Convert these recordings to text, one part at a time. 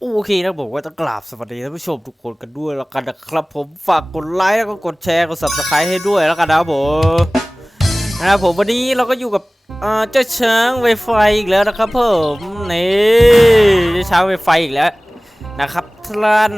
โอเคนะบอกว่าต้องกราบสวัสดีท่านผู้ชมทุกคนกันด้วยแล้วกันนะครับ ผมฝากกดไลค์แล้วก็กดแชร์กด subscribe ให้ด้วยแล้วกันนะผมนะครับผมวันนี้เราก็อยู่กับเจ้าช้างไวไฟอีกแล้วนะครับผมนี่เจ้าช้างไวไฟอีกแล้วนะครับท่าน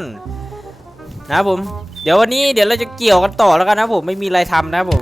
นะผม เดี๋ยววันนี้เดี๋ยวเราจะเกี่ยวกันต่อแล้วกันนะผมไม่มีอะไรทำนะผม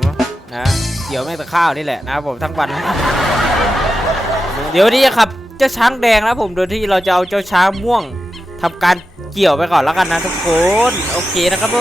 นะเกี่ยวแม่งแต่ข้าวนี่แหละนะผมทั้งวัน เดี๋ยววันนี้จะขับเจ้าช้างแดงนะผมโดยที่เราจะเอาเจ้าช้างม่วง ทำการเกี่ยวไปก่อนแล้วกันนะทุกคน โอเคนะครับผ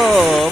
ม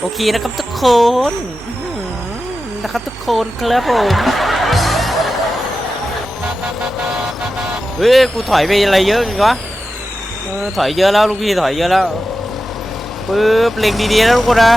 โอเคนะครับทุกคนนะครับทุกคนครับผมเฮ้ยกูถอยไปอะไรเยอะอีกวะถอยเยอะแล้วลูกพี่ถอยเยอะแล้วปึ๊บเล็งดีๆนะทุกคนนะ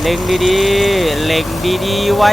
เล็งดีๆเล็งดีๆไว้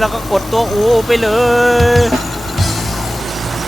แล้วก็กดตัวอูไปเลย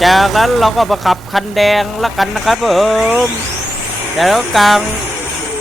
จากนั้นเราก็มาขับคันแดงละกันนะครับผมแล้วกลาง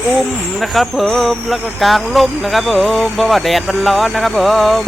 อุ้มนะครับผมแล้วก็กลางล่มนะครับผมเพราะว่าแดดมันร้อนนะครับผม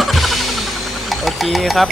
โอเคครับ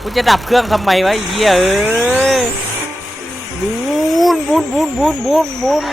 กูจะดับเครื่องทำไมวะไอ้เหี้ยเอ้ยบุนบุนบุนบุนบุนบุน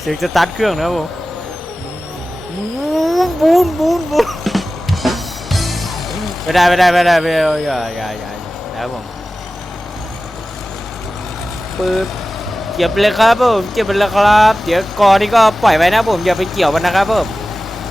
เสียงจะตัดเครื่องนะครับผมบูนบูนบูนบูน ไม่ได้ไม่ได้ไม่ได้ไม่ได้อย่าอย่าอย่านะครับผมปึ๊บเกี่ยวไปเลยครับผมเกี่ยวไปเลยครับ เดี๋ยวกอนี่ก็ปล่อยไว้นะผมอย่าไปเกี่ยวมันนะครับผม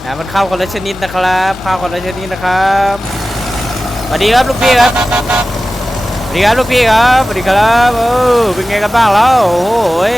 นะมันเข้าคนละชนิดนะครับเข้าคนละชนิดนะครับสวัสดีครับลูกพี่ครับสวัสดีครับลูกพี่ครับสวัสดีครับเออเป็นไงกันบ้างแล้วโอ้โหย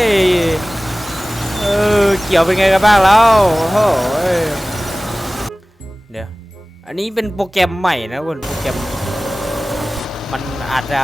เออเกี่ยวเป็นไงกันบ้างแล้วโอ้โหย อันนี้เป็นโปรแกรมใหม่นะทุกคนโปรแกรม มันอาจจะ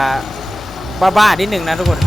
บ้าๆนิดหนึ่งนะทุกคน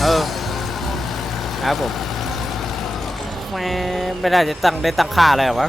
เออครับผมไม่ไม่ได้จะตั้งได้ตั้งค่าอะไรหรอวะ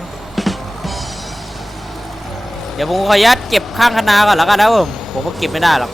เดี๋ยวผมขออนุญาตเก็บข้างคณาก่อนแล้วกันนะผมผมก็เก็บไม่ได้หรอก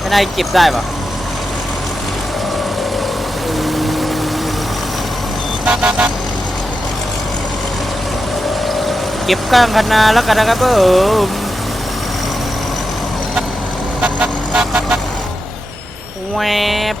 ไม่ได้เก็บได้ปะเก็บข้างคณาแล้วกันนะครับผมแหว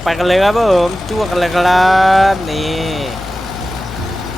ไปกันเลยครับผมจ้วกันเลยครับนี่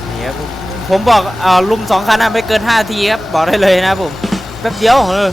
นี่ครับผมผมบอกอ่าลุมสองคันนะไม่เกิน5ทีครับบอกได้เลยนะผมแป๊บเดียวเออ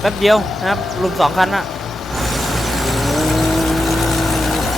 แป๊บเดียวนะครับลุมสองคันนะ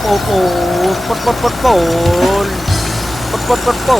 โอ้โหปดปดปดปดปดปดปดป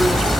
ด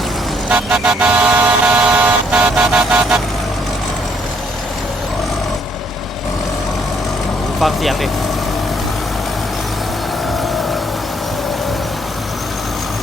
ฟังเสียงดิ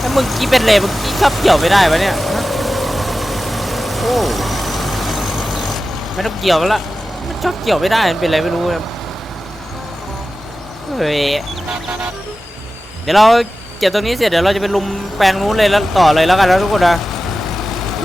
ถ้ามึงกี้เป็นเลมึงกี้ชอบเกี่ยวไม่ได้ปะเนี่ยโอ้ไม่ต้องเกี่ยวมันละมันชอบเกี่ยวไม่ได้ มันเป็นอะไรไม่รู้นะเฮ้ย เดี๋ยวเราเจ็บตรงนี้เสร็จเดี๋ยวเราจะไปลุมแปลงนู้นเลยแล้วต่อเลยแล้วกันนะทุกคนนะ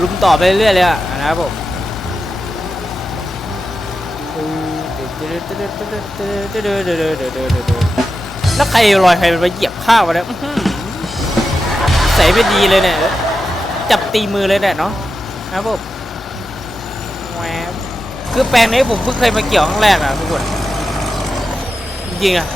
ลุมต่อไปเรื่อยๆเลยอะนะครับผมแล้วใครลอยใครมันไปเหยียบข้าววะเนี่ยใส่ไม่ดีเลยเนี่ย จับตีมือเลยเนี่ยเนาะครับผมแหวคือแปลงนี้ผมเพิ่งเคยมาเกี่ยวครั้งแรกนะทุกคน จริงอะ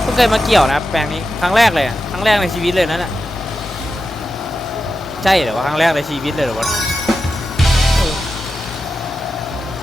เพิ่งเคยมาเกี่ยวนะแปลงนี้ครั้งแรกเลยครั้งแรกในชีวิตเลยนั่นแหละ ใช่เหรอวะครั้งแรกในชีวิตเลยเหรอวะ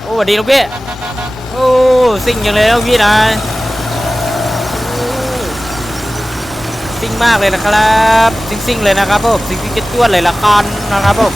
โอ้สวัสดีลูกพี่โอ้ซิ่งจังเลยลูกพี่นะโอ้ซิ่งมากเลยนะครับซิ่งซิ่งๆเลยนะครับผมซิ่งซิ่งจ้วนๆเลยละกันนะครับผม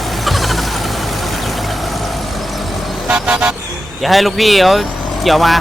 อย่าให้ลูกพี่เขาเกี่ยวมา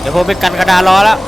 เดี๋ยวผมไปกันกระดานรอแล้ว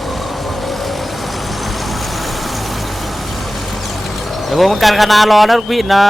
เดี๋ยวผมกันคณารอนะลูกพี่นะ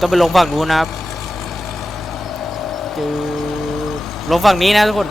ต้องไปลงฝั่งนู้นนะครับจอลงฝั่งนี้นะทุกคน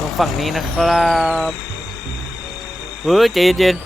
ลงฝั่งนี้นะครับเฮ้ยใจนเย็น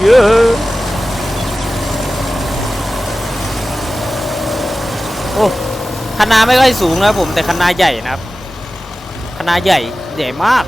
เยอะโอ้คณะไม่ค่อยสูงนะผมแต่คณะใหญ่นะครับคณะใหญ่ใหญ่มาก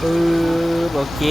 ปึ๊บโอเค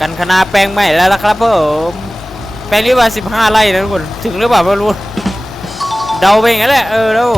กันคณาแปลงใหม่แล้วล่ะครับผมแปลงนี้ว่าสิบห้าไร่นะทุกคน ถึงหรือเปล่าไม่รู้ เดาไปอย่างนั้นแหละ เออแล้ว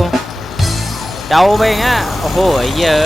เดาไปอย่างเงี้ยโอ้โหเยอ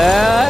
ะ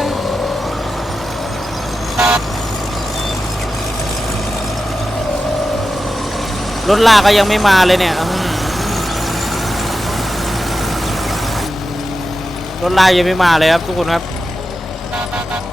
รถลากก็ยังไม่มาเลยเนี่ย อื้อหือรถลากยังไม่มาเลยครับทุกคนครับ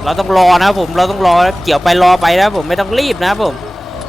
เราต้องรอนะครับผมเราต้องรอนะเกี่ยวไปรอไปนะผมไม่ต้องรีบนะครับผม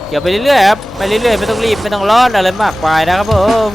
เกี่ยวไปเรื่อยๆครับไปเรื่อยๆไม่ต้องรีบไม่ต้องร้อนอะไรมากมายนะครับผม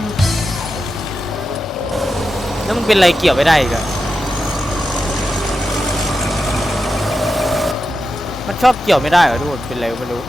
แล้วมันเป็นอะไรเกี่ยวไม่ได้อีกอะมันชอบเกี่ยวไม่ได้เหรอทุกคนเป็นอะไรไม่รู้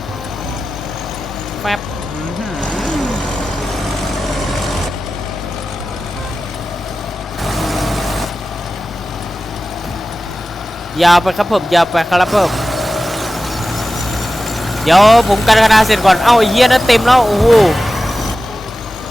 แป๊บอื้อหือ ยาวไปครับผมยาวไปครับผมเดี๋ยวผมกันคณะเสร็จก่อน เอ้าเหี้ยนั้นเต็มแล้วโอ้โห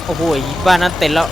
โอ้โหบ้านนั้นเต็มแล้ว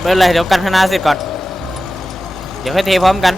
ไม่เป็นไรเดี๋ยวกันคณะเสร็จก่อน เดี๋ยวให้เทพร้อมกัน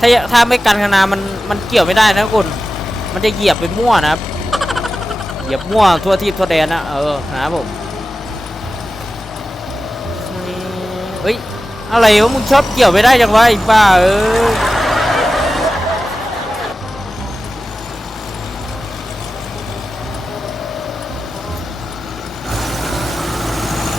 ถ้าถ้าไม่กันคณะมันมันเกี่ยวไม่ได้นะคุณมันจะเหยียบไปมั่วนะครับเหยียบมั่วทั่วทิศทั่วแดนนะเออนะครับผมเฮ้ย อะไรวะมึงชอบเกี่ยวไม่ได้จังวะไอ้บ้าเออ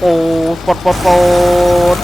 โอ้ปดปดปด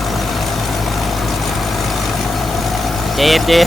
เจนเจน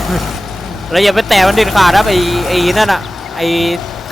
เราอย่าไปแตะมันเด็ดขาดครับไอ้ไอ้นั่นอะไอ้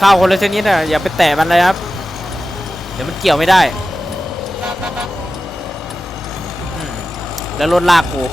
ข้าวคนละชนิดอะอย่าไปแตะมันเลยครับ เดี๋ยวมันเกี่ยวไม่ได้ แล้วรถลากกู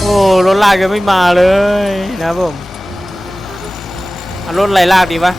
โอ้รถลากยังไม่มาเลยนะครับผมเอารถอะไรลากดีวะ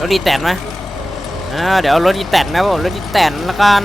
รถดีแตนไหมอ่าเดี๋ยวรถอีแตนนะครับผมรถอีแตนละกัน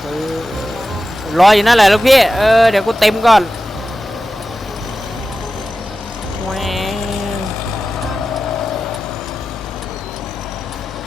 เออรออยู่นั่นแหละลูกพี่เออเดี๋ยวกูเต็มก่อนแหว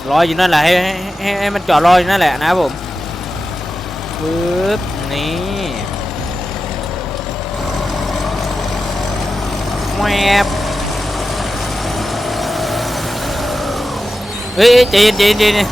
รออยู่นั่นแหละให้ให้ให้ให้มันจอดรออยู่นั่นแหละนะผมปึ๊บนี่แหวบเฮ้ยใจเย็นใจเย็นใจเย็น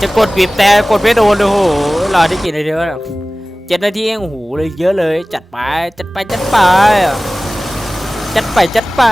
จะกดบีบแต่กดไม่โดนโอ้โหรอที่กี่นาทีวะเนี่ยเจ็ดนาทีเองโอ้โหเลยเยอะเลย จัดไปจัดไปจัดไปจัดไปจัดไป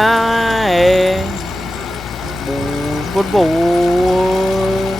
บูนบูน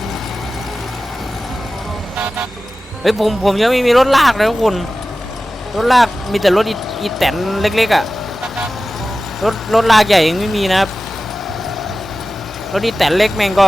เฮ้ยผมผมยังไม่มีรถลากเลยทุกคนรถลากมีแต่รถอีอีแตนเล็กๆอะรถรถลากใหญ่ยังไม่มีนะครับรถดีแต่เล็กแม่งก็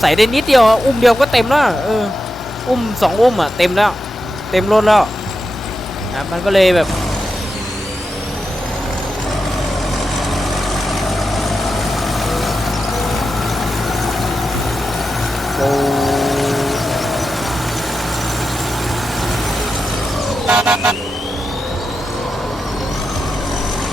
ใส่ได้นิดเดียวอะอุ้มเดียวก็เต็มแล้วเอออุ้มสองอุ้มอะเต็มแล้ว เต็มรถแล้วนะมันก็เลยแบบ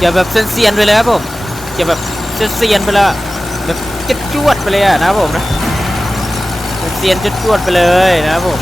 อย่าแบบเซียนๆไปเลยครับผมอย่าแบบเซียนๆไปเลยอะแบบจะจวดไปเลยอะนะครับผมนะเซียนจะจวดไปเลยนะครับผม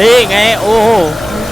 ดีไงโอ้โห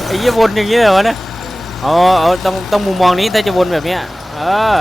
ไอ้ยี่วนอย่างนี้เลยวะเนี่ยอ๋อเอาต้องต้องมุมมองนี้ถ้าจะวนแบบเนี้ยเออ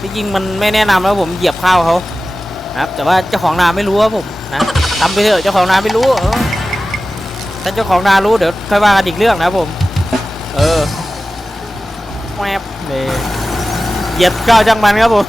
ที่จริงมันไม่แนะนำแล้วผมเหยียบข้าวเขา ครับ แต่ว่าเจ้าของนาไม่รู้ครับผมนะทำไปเถอะเจ้าของนาไม่รู้เออถ้าเจ้าของนารู้เดี๋ยวค่อยว่ากันอีกเรื่องนะครับผม เออแวบเลยเหยียบข้าวช่างมันครับผม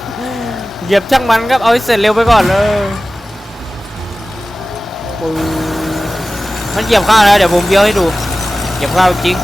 เหยียบช่างมันครับเอาให้เสร็จเร็วไปก่อนเลยปื๊ดมันเหยียบข้าวแล้วเดี๋ยวผมเบี้ยวให้ดูเหยียบข้าวจริง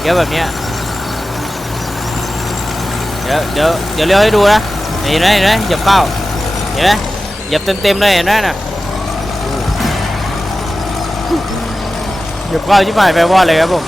เบี้ยวแบบเนี้ยเดี๋ยวเดี๋ยวเดี๋ยวเลี้ยวให้ดูนะเห็นไหมเห็นไหมเหยียบข้าว เห็นไหมเหยียบเต็มๆเลยเห็นไหมน่ะเหยียบข้าวชิบหายไปวอดเลยครับผม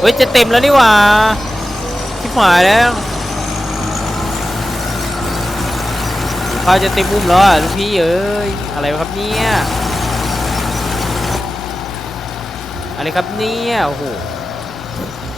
เฮ้ยจะเต็มแล้วนี่หว่าชิบหายแล้วข้าจะเต็มอุ้มแล้วลูกพี่เอ้ยอะไรครับเนี่ย อะไรครับเนี่ยโอ้โห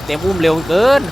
เต็มอุ้มเร็วเกิน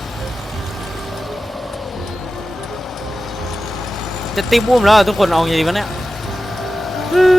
จะติมอุ้มแล้วทุกคนเอาไงดีวะเนี่ย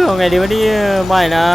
เอาไงดีวะเนี่ยไม่นะ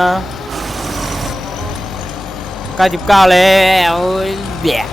99แล้วเบีย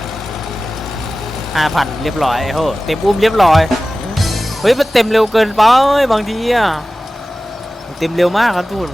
ห้าพันเรียบร้อยโอ้โหเต็มอุ้มเรียบร้อยเฮ้ยมันเต็มเร็วเกินไปบางทีอะเต็มเร็วมากครับทุกคน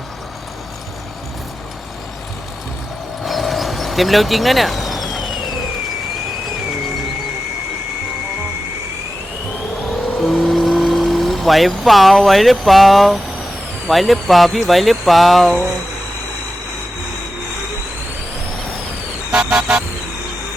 เต็มเร็วจริงนะเนี่ยไหวเปล่าไหวหรือเปล่าไหวหรือเปล่าพี่ไหวหรือเปล่า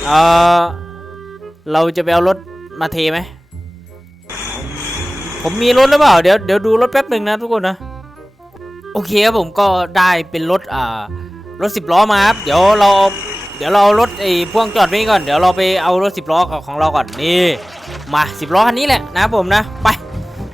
เออเราจะไปเอารถมาเทไหมผมมีรถหรือเปล่าเดี๋ยวเดี๋ยวดูรถแป๊บหนึ่งนะทุกคนนะ โอเคครับผมก็ได้เป็นรถอ่า รถสิบล้อมาครับเดี๋ยวเราเดี๋ยวเราเอารถไอ้พ่วงจอดไว้ก่อนเดี๋ยวเราไปเอารถสิบล้อของเราก่อนนี่มาสิบล้อคันนี้แหละนะผมนะไป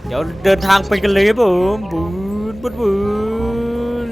เดี๋ยวเดินทางไปกันเลยครับผมบูนบูนบูน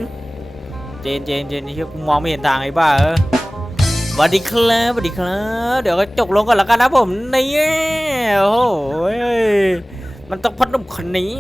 เจนเจนเจนนี่มองไม่เห็นทางไอ้บ้าเออสวัสดีครับสวัสดีครับเดี๋ยวก็จกลงก่อนละกันนะผมนี่โอ้โหมันต้องพัดลมคันนี้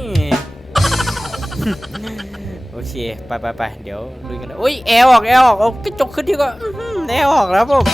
เคไปไปไปเดี๋ยวลุยกันเลยโอ้ยแอร์ออกแอร์ออกเอากระจกขึ้นที่ก็อื้ออแอร์ออกแล้วผม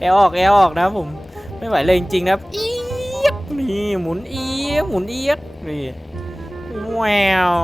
แอร์ออกแอร์ออกนะผมไม่ไหวเลยจริงๆนะครับเอียกนี่หมุนเอียกหมุนเอียกนี่แวว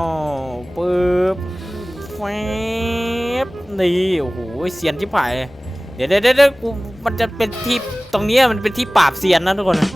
ปึ๊บแวบนี่โอ้โหเสียนชิบหายเลยเดี๋ยวเดี๋ยวเดี๋ยวกูมันจะเป็นที่ตรงนี้มันเป็นที่ปราบเสียนนะทุกคนนะ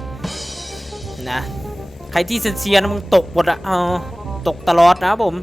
นะใครที่เซียนๆนมึงตกหมดอะเอาตกตลอดนะผม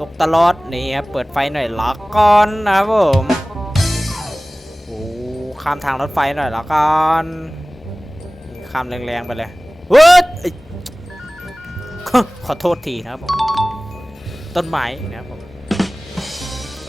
ตกตลอดนี่ครับเปิดไฟหน่อยละก่อนนะครับผมโอ้ข้ามทางรถไฟหน่อยละก่อนข้ามแรงๆไปเลยเฮ้ยขอโทษทีนะครับผมต้นไม้นะครับผม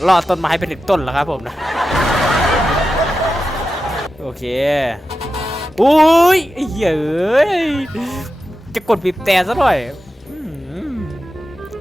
รอดต้นไม้ไปถึงต้นแล้วครับผมนะโอเคอุ้ยเยเอ้ยจะกดบีบแต่ซะหน่อย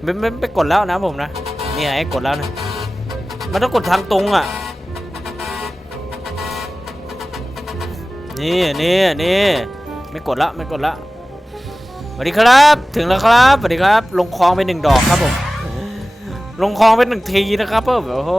ไม่ไม่ไปกดแล้วนะผมนะนี่ไงกดแล้วนะมันต้องกดทางตรงอะนี่นี่นี่ไม่กดละไม่กดละสวัสดีครับ ถึงแล้วครับสวัสดีครับ ลงคลองไปหนึ่งดอกครับผมลงคลองไปหนึ่งทีนะครับเพิ่มโอ้โห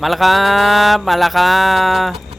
มาแล้วครับมาแล้วครับ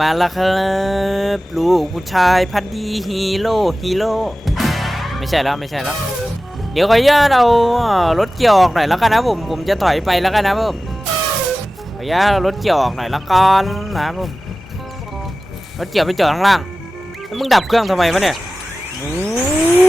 มาล้วครับลูกผู้ชายพันดีฮีโร่ฮีโร่ไม่ใช่แล้วไม่ใช่แล้ว เดี๋ยวขออนุญาตเอารถเกี่ยวออกหน่อยแล้วกันนะผมผมจะถอยไปแล้วกันนะผมขออนุญาตเอารถเกี่ยวออกหน่อยละกันนะผมรถเกี่ยวไปจอดข้างล่างแล้วมึงดับเครื่องทำไมวะเนี่ยบู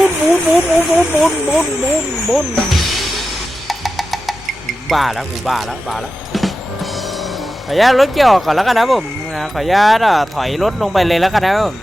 นบูนบูนบูนบูนบูนบูนบูนบ้าแล้วกูบ้าแล้วบ้าแล้ว ขออนุญาตรถเกี่ยวก่อนแล้วกันนะผมนะขออนุญาตถอยรถลงไปเลยแล้วกันนะผม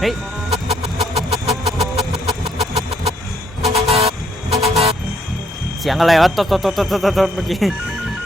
เฮ้ยเสียงอะไรวะตดตดตดตดตดตดตเมื่อกี้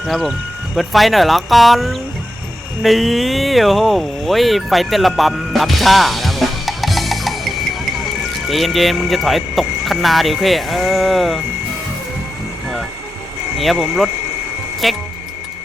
นะผมเปิดไฟหน่อยละก่อนนี่โอ้โหไฟเต้นระบำรับชานะครับผมใจเย็นมึงจะถอยตกคันนาดิโอเคเออ นี่ครับผมรถเช็ค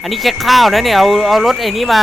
อันนี้เช็คข้าวนะเนี่ยเอาเอารถไอ้นี้มา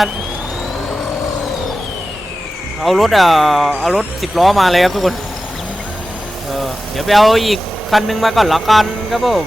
เอารถเอ่อเอารถสิบล้อมาเลยครับทุกคนเออเดี๋ยวไปเอาอีกคันหนึงมาก่อนละกันครับผม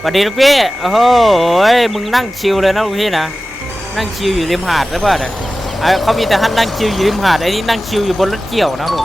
สวัสดีลูกพี่โอ้โหมึงนั่งชิลเลยนะลูกพี่นะนั่งชิลอยู่ริมหาดหรือเปล่าเนี่ยเขามีแต่ท่านนั่งชิลอยู่ริมหาดไอ้นี่นั่งชิลอยู่บนรถเกี่ยวนะผม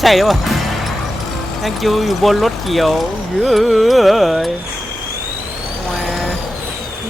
ใช่หรือเปล่านั่งชิลอยู่บนรถเกี่ยวเย้ยแหว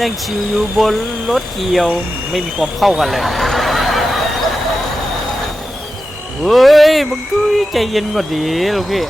นั่งชิวอยู่บนรถเกี่ยวไม่มีความเข้ากันเลยเฮ้ยมึงก็ใจเย็นกว่าดีลูกพี่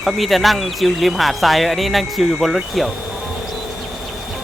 เขามีแต่นั่งชิวริมหาดทรายอันนี้นั่งชิวอยู่บนรถเกี่ยว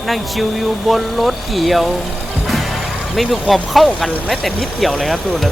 นั่งชิวอยู่บนรถเกี่ยว ไม่มีความเข้ากันแม้แต่นิดเดียวเลยครับทุกคน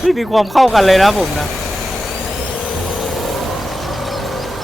ไม่มีความเข้ากันเลยนะผมนะ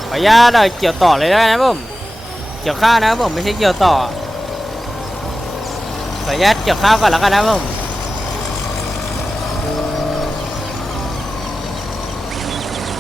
ขออนุญาตเอาเกี่ยวต่อเลยได้นะผม เกี่ยวข้าวนะผมไม่ใช่เกี่ยวต่อขออนุญาตเกี่ยวข้าวก่อนแล้วกันนะผม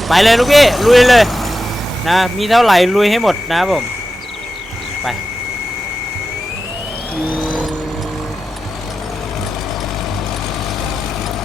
ไปเลยลูกพี่ลุยเลยนะมีเท่าไหร่ลุยให้หมดนะผมไป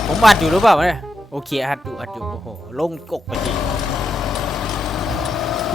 ผมอัดอยู่หรือเปล่าเนี่ยโอเคอัดอยู่อัดอยู่โอ้โหลงอกไปที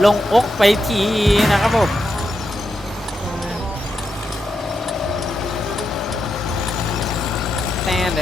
ลงอกไปทีนะครับผม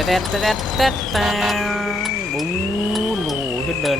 แต่แต่แต่แต่แต่แต่บูนโอ้โหขึ้นเดิน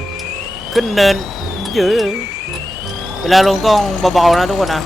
ขึ้นเนินเยอะเวลาลงต้องเบาๆนะทุกคนนะ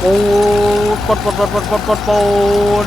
โอ้ปดปดปดปดปดปดปด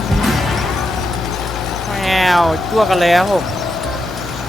แมวจั่วกันเลยครับผม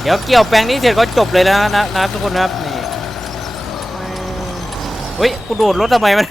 เดี๋ยวเกี่ยวแปลงนี้เสร็จก็จบเลยนะนะนะทุกคนครับนี่เฮ้ยกูโดดรถทำไมมัน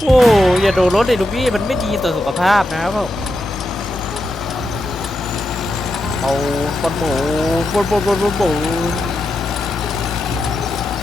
โอ้อย่าโดดรถเลยลูกพี่มันไม่ดีต่อสุขภาพนะครับผม เอาคนหมูบนบนบนบนบน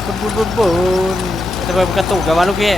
บุนบุนบุนบุนทำไมมันกระตุกกันวะลูกพี่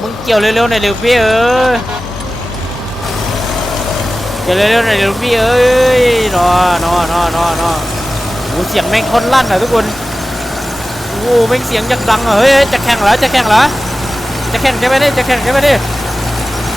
มึงเกี่ยวเร็วๆหน่อยเร็วพี่เอ้ยเกี่ยวเร็วๆหน่อยเร็วพี่เอ้ยนอนอนอนอนอโอ้เสียงแม่งคนลั่นอะทุกคนโอ้แม่งเสียงจังดังอะเฮ้ยเฮ้ยจะแข่งเหรอจะแข่งเหรอจะแข่งใช่ไหมเนี่ยจะแข่งใช่ไหมเนี่ย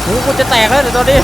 โอ้กูจะแตกแล้วเดี๋ยวตอนนี้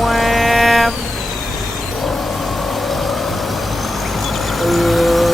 แหวม เอ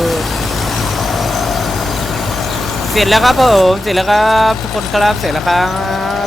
อเส ร็จแล้วครับผมเสร็จแล้วครับทุกคนครับเสร็จแล้วครับ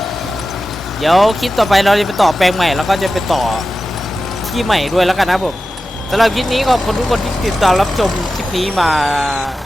เดี๋ยวคลิปต่อไปเราจะไปต่อแปลงใหม่แล้วก็จะไปต่อที่ใหม่ด้วยแล้วกันนะผมสำหรับคลิปนี้ขอบคุณทุกคนที่ติดตามรับชมคลิปนี้มา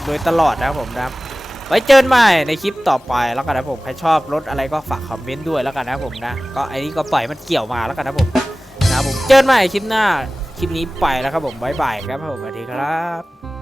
โดยตลอดนะครับผมนะไว้เจอกันใหม่ในคลิปต่อไปแล้วกันนะผมใครชอบรถอะไรก็ฝากคอมเมนต์ด้วยแล้วกันนะผมนะก็ไอ้นี่ก็ปล่อยมันเกี่ยวมาแล้วกันนะผมนะผมเจอกันใหม่คลิปหน้าคลิปนี้ไปแล้วครับผมบายบายครับผมสวัสดีครับ